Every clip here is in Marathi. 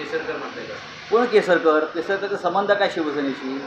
केसरकर म्हणताय का? कोण केसरकर? केसरकरचा संबंध काय शिवसेनेशी?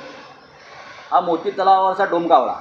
हा मोती तलावावरचा डोमकावळा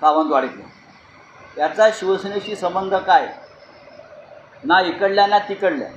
सावंतवाडीतला. याचा शिवसेनेशी संबंध काय? ना इकडल्या ना तिकडल्या.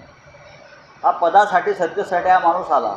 हा पदासाठी सत्तेसाठी हा माणूस आला.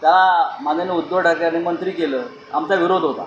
त्याला माननीय उद्धव ठाकरेंनी मंत्री केलं. आमचा विरोध होता.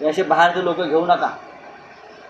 हे असे बाहेरचे लोक घेऊ नका.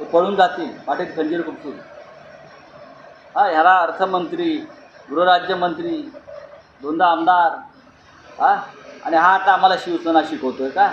ते पळून जातील. पाठीत खंजीर खुपसून हा ह्याला अर्थमंत्री गृहराज्यमंत्री दोनदा आमदार हा? आणि हा आता आम्हाला शिवसेना आहे का?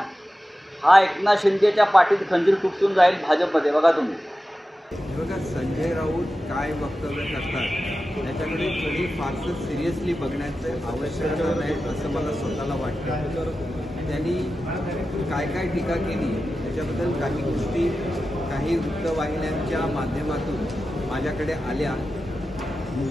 हा एकनाथ शिंदेच्या पाठीत खंजीर खुपसून जाईल भाजपमध्ये बघा तुम्ही. बघा संजय राऊत काय वक्तव्य करतात? त्याच्याकडे कधी फारसं सिरियसली बघण्याचं आवश्यकता नाही असं मला स्वतःला वाटतं. त्यांनी काय काय टीका केली त्याच्याबद्दल काही गोष्टी काही वृत्तवाहिन्यांच्या माध्यमातून माझ्याकडे आल्या.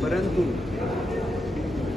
परंतु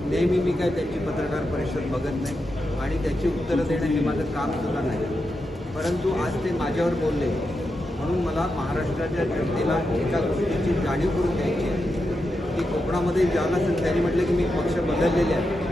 नेहमी मी काय त्यांची पत्रकार परिषद बघत नाही आणि त्याची उत्तरं देणं हे माझं काम सुद्धा नाही. परंतु आज ते माझ्यावर बोलले. म्हणून मला महाराष्ट्राच्या जनतेला एका गोष्टीची जाणीव करून द्यायची आहे. की कोकणामध्ये ज्याला त्यांनी म्हटलं की मी पक्ष बदललेले आहे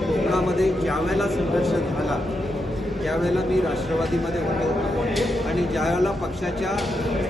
कोकणामध्ये ज्यावेळेला संघर्ष झाला त्यावेळेला मी राष्ट्रवादीमध्ये होतो. आणि ज्यावेळेला पक्षाच्या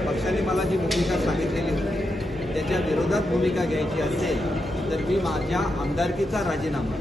पक्षाने मला जी भूमिका सांगितलेली होती त्याच्या विरोधात भूमिका घ्यायची असेल तर मी माझ्या आमदारकीचा राजीनामा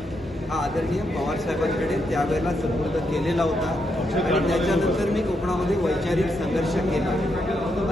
हा आदरणीय पवारसाहेबांकडे त्यावेळेला सुपूर्द केलेला होता. आणि त्याच्यानंतर मी कोकणामध्ये वैचारिक संघर्ष केला.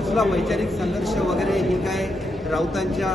असला वैचारिक संघर्ष वगैरे ही काय राऊतांच्या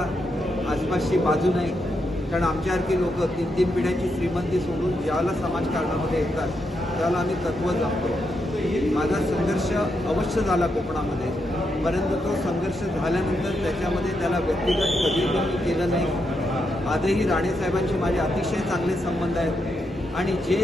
आसपासची बाजू नाही. कारण आमच्यासारखी लोक तीन तीन पिढ्यांची श्रीमंती सोडून ज्यावेळेला समाजकारणामध्ये येतात त्याला आम्ही तत्त्व जपतो. माझा संघर्ष अवश्य झाला कोकणामध्ये. परंतु तो संघर्ष झाल्यानंतर त्याच्यामध्ये त्याला व्यक्तिगत कधी कमी केलं नाही. आजही राणेसाहेबांशी माझे अतिशय चांगले संबंध आहेत. आणि जे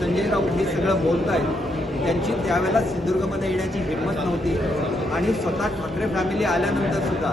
संजय राऊत हे सगळं बोलत आहेत त्यांची त्यावेळेला सिंधुदुर्गमध्ये येण्याची हिंमत नव्हती. आणि स्वतः ठाकरे फॅमिली आल्यानंतर सुद्धा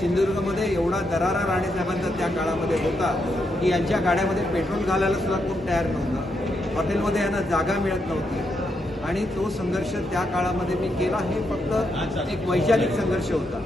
सिंधुदुर्गमध्ये एवढा दरारा राणेसाहेबांचा त्या काळामध्ये होता की यांच्या गाड्यामध्ये पेट्रोल घालायला सुद्धा कोण तयार नव्हतं. हॉटेलमध्ये यांना जागा मिळत नव्हती. आणि तो संघर्ष त्या काळामध्ये मी केला. हे फक्त एक वैचारिक संघर्ष होता.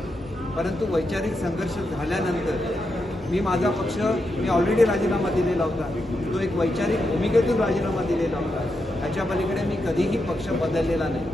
परंतु वैचारिक संघर्ष झाल्यानंतर मी माझा पक्ष मी ऑलरेडी राजीनामा दिलेला होता. तो एक वैचारिक भूमिकेतून राजीनामा दिलेला होता. त्याच्या पलीकडे मी कधीही पक्ष बदललेला नाही.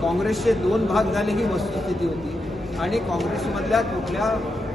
काँग्रेसचे दोन भाग झाले ही वस्तुस्थिती होती. आणि काँग्रेसमधल्या कुठल्या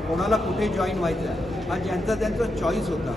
कोणाला कुठे जॉईन व्हायचं आहे हा ज्यांचा त्यांचा चॉईस होता.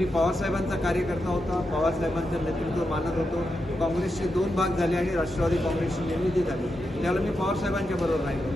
मी पवारसाहेबांचा कार्यकर्ता होता पवारसाहेबांचं नेतृत्व मानत होतो. काँग्रेसचे दोन भाग झाले आणि राष्ट्रवादी काँग्रेसची निर्मिती झाली. त्यावेळेला मी पवारसाहेबांच्या बरोबर राहिलो.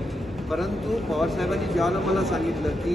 परंतु पवारसाहेबांनी ज्यावेळेला मला सांगितलं की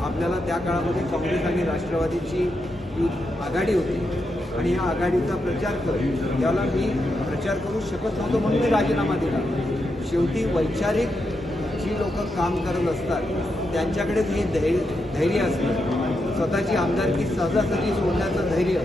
आपल्याला त्या काळामध्ये काँग्रेस आणि राष्ट्रवादीची आघाडी होती आणि या आघाडीचा प्रचार कर त्याला मी प्रचार करू शकत नव्हतो म्हणून मी राजीनामा दिला. शेवटी वैचारिक जी लोक काम करत असतात त्यांच्याकडेच हे धैर्य धैर्य असतं. स्वतःची आमदारकी सहजासहजी सोडण्याचं धैर्य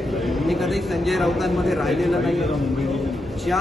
हे कधी संजय राऊतांमध्ये राहिलेलं नाही ज्या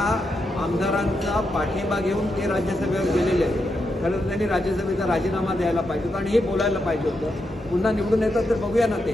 आमदारांचा पाठिंबा घेऊन ते राज्यसभेवर गेलेले आहेत खरं तर त्यांनी राज्यसभेचा राजीनामा द्यायला पाहिजे होता आणि हे बोलायला पाहिजे होतं. पुन्हा निवडून येतात तर बघूया ना ते.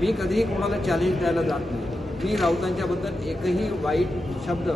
मी कधीही कोणाला चॅलेंज द्यायला जात नाही. मी राऊतांच्याबद्दल एकही वाईट शब्द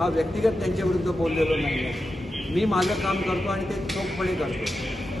हा व्यक्तिगत त्यांच्याविरुद्ध बोललेलो नाही आहे मी माझं काम करतो आणि ते चोखपणे करतो.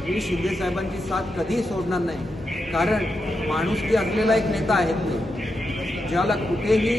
मी शिंदेसाहेबांची साथ कधीही सोडणार नाही. कारण माणुसकी असलेला एक नेता आहेत ते ज्याला कुठेही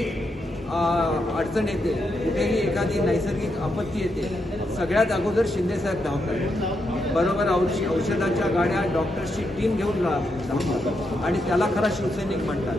अडचण येते कुठेही एखादी नैसर्गिक आपत्ती येते सगळ्यात अगोदर शिंदेसाहेब धावतात. बरोबर औष औषधाच्या गाड्या डॉक्टर्सची टीम घेऊन धावतात. आणि त्याला खरा शिवसैनिक म्हणतात.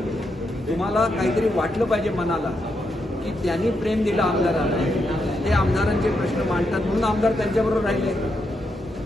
तुम्हाला काहीतरी वाटलं पाहिजे मनाला की त्यांनी प्रेम दिलं आमदारांना. ते आमदारांचे प्रश्न मांडतात म्हणून आमदार त्यांच्याबरोबर राहिले.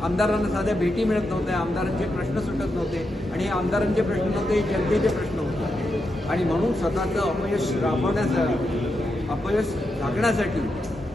आमदारांना साध्या भेटी मिळत नव्हत्या आमदारांचे प्रश्न सुटत नव्हते आणि आमदारांचे प्रश्न नव्हते हे जनतेचे प्रश्न होते. आणि म्हणून स्वतःचं अपयश राबवण्याचं अपयश झाकण्यासाठी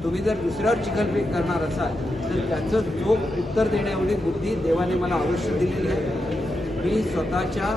तुम्ही जर दुसऱ्यावर चिखलफेक करणार असाल तर त्याचं जो उत्तर देण्याएवढी बुद्धी देवाने मला अवश्य दिलेली आहे. मी स्वतःच्या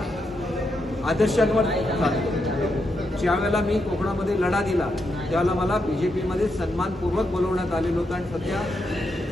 आदर्शांवर चालतो मी कोकणामध्ये लढा दिला त्यावेळेला मला बी जे पीमध्ये सन्मानपूर्वक बोलवण्यात आलेलं होतं आणि सध्या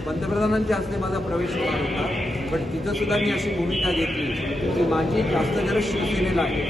पंतप्रधानांच्या हस्ते माझा प्रवेश होणार होता पण तिथं सुद्धा मी अशी भूमिका घेतली की माझी जास्त गरज शिवसेनेला आहे.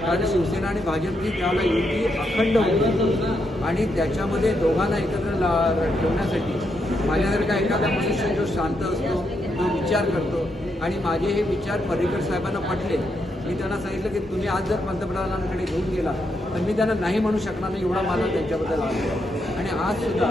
कारण शिवसेना आणि भाजपची त्याला युती अखंड होती. आणि त्याच्यामध्ये दोघांना एकत्र ला ठेवण्यासाठी माझ्यासारखा एखादा मनुष्य जो शांत असतो तो विचार करतो. आणि माझे हे विचार पर्रिकर साहेबांना पटले. मी त्यांना सांगितलं की तुम्ही आज जर पंतप्रधानांकडे घेऊन गेला तर मी त्यांना नाही म्हणू शकणार नाही एवढा मला त्यांच्याबद्दल आहे. आणि आज सुद्धा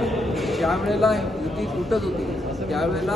ज्यावेळेला युती तुटत होती त्यावेळेला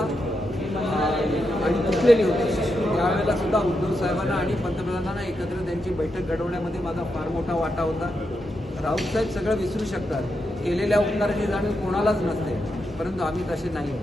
आणि तुटलेली होती त्यावेळेला सुद्धा उद्धव साहेबांना आणि पंतप्रधानांना एकत्र त्यांची बैठक घडवण्यामध्ये माझा फार मोठा वाटा होता. राऊत साहेब सगळं विसरू शकतात. केलेल्या उपकाराची जाणीव कोणालाच नसते परंतु आम्ही तसे नाही.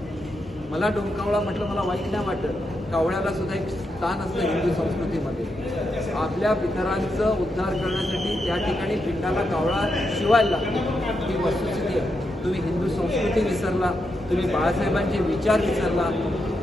मला डोंकावळा म्हटलं मला वाईट नाही वाटत. कावळ्याला सुद्धा एक स्थान असतं हिंदू संस्कृतीमध्ये. आपल्या पितरांचं उद्धार करण्यासाठी त्या ठिकाणी पिंडाला कावळा शिवायला लागतो. ही वस्तुस्थिती आहे. तुम्ही हिंदू संस्कृती विसरला तुम्ही बाळासाहेबांचे विचार विसरला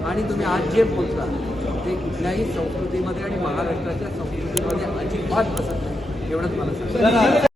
आणि तुम्ही आज जे बोलता ते कुठल्याही संस्कृतीमध्ये आणि महाराष्ट्राच्या संस्कृतीमध्ये अजिबात बसत नाही. एवढंच मला सांगायचं